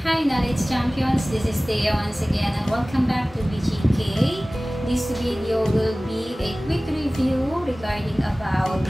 Hi Knowledge Champions, this is Thea once again and welcome back to VGK. This video will be a quick review regarding about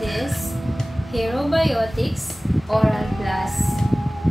this Herobiotics Oral Plus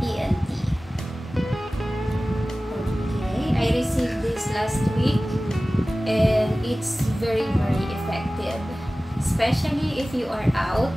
ENT. Okay, I received this last week and it's very very effective especially if you are out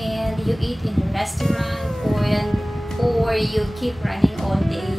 and you eat in a restaurant or or you keep running all day.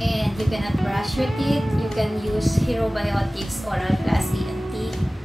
And you cannot brush your teeth. You can use Herobiotics Oral Plus ENT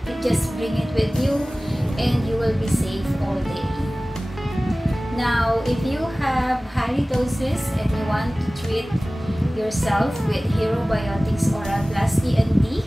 you just bring it with you and you will be safe all day. Now if you have halitosis and you want to treat yourself with Herobiotics Oral Plus ENT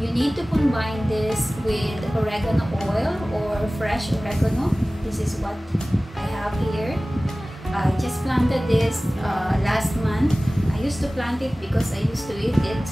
you need to combine this with oregano oil or fresh oregano. This is what I have here I just planted this uh, last month. I used to plant it because I used to eat it.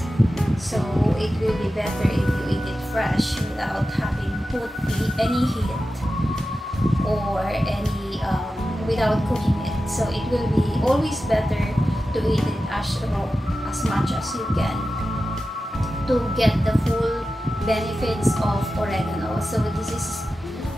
So it will be better if you eat it fresh without having put any heat or any um, without cooking it. So it will be always better to eat it as raw as much as you can to get the full benefits of oregano. So this is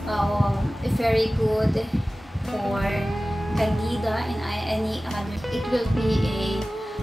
um, very good for candida and any other. It will be a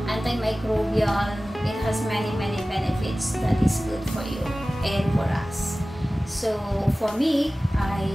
antimicrobial. It has many many benefits that is good for you and for us. So for me, I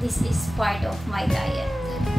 this is part of my diet.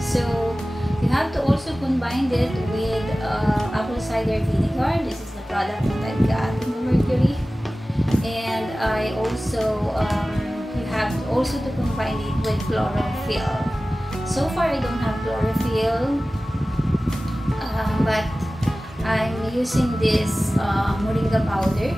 So you have to also combine it with uh, apple cider vinegar. This is the product that I got mercury. And I also, um, you have also to combine it with chlorophyll. So far I don't have chlorophyll, uh, but I'm using this uh, moringa powder.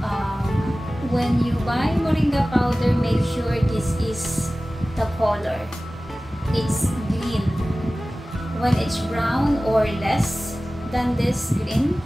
Um, when you buy moringa powder, make sure this is the color. It's green. When it's brown or less than this green,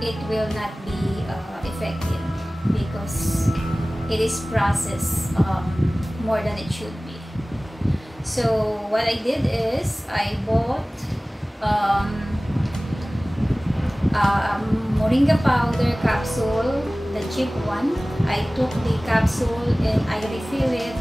it will not be uh, effective because it is processed um, more than it should be. So what I did is I bought um, moringa powder capsule, the cheap one. I took the capsule and I refill it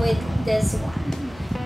with this one.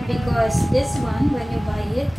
Because this one when you buy it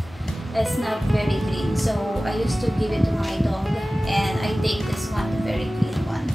it's not very green so I used to give it to my dog and I take this one the very clean one.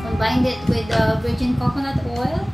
Combine it with uh, virgin coconut oil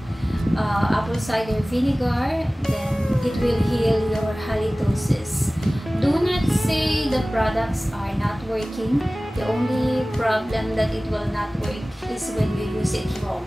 uh, apple cider vinegar then it will heal your halitosis do not say the products are not working the only problem that it will not work is when you use it wrong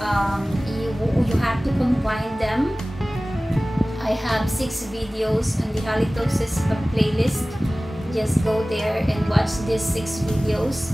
um, you, you have to combine them I have six videos on the halitosis playlist. Just go there and watch these six videos.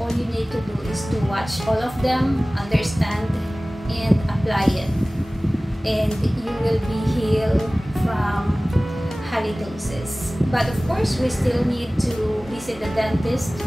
All you need to do is to watch all of them, understand, and apply it. And you will be healed from halitosis. But of course, we still need to visit the dentist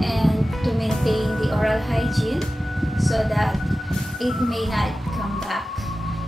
and to maintain the oral hygiene so that it may not come back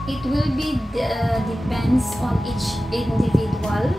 it will be uh, depends on each individual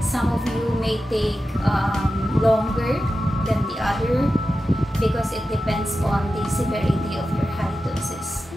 some of you may take um, longer than the other because it depends on the severity of your halitosis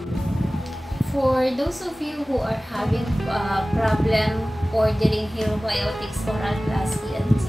for those of you who are having a uh, problem ordering Herobiotics Oral Plus ENT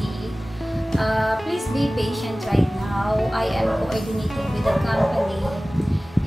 uh, please be patient right now I am coordinating with the company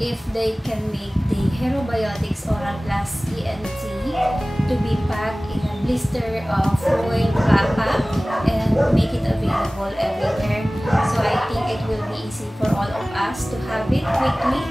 if they can make the Herobiotics Oral Plus ENT to be packed in a blister of foil backpack and make it available everywhere. So I think it will be easy for all of us to have it quickly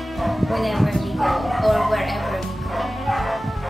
whenever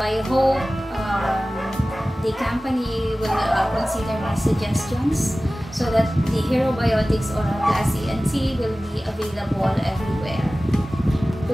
I hope um, the company will uh, consider my suggestions so that the Herobiotics Oral Plus ENT will be available everywhere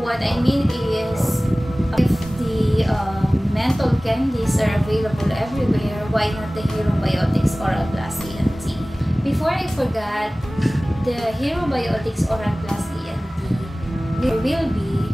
what I mean is if the uh, mental candies are available everywhere, why not the Herobiotics Oral Plus ENT? Before I forgot, the Herobiotics Oral Plus ENT will be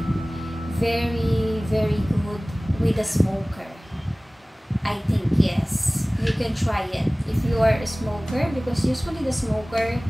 very, very with a smoker. I think yes. you can try it if you are a smoker because usually the smoker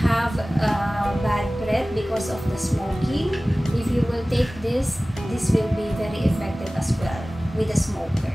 have uh, bad breath because of the smoking if you will take this this will be very effective as well with a smoker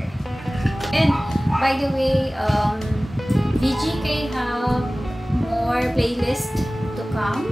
and by the way um, VGK have more playlist to come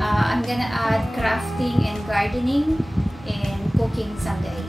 uh, I'm gonna add crafting and gardening and cooking someday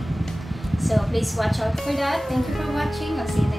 so please watch out for that. Thank you for watching. I'll see you next time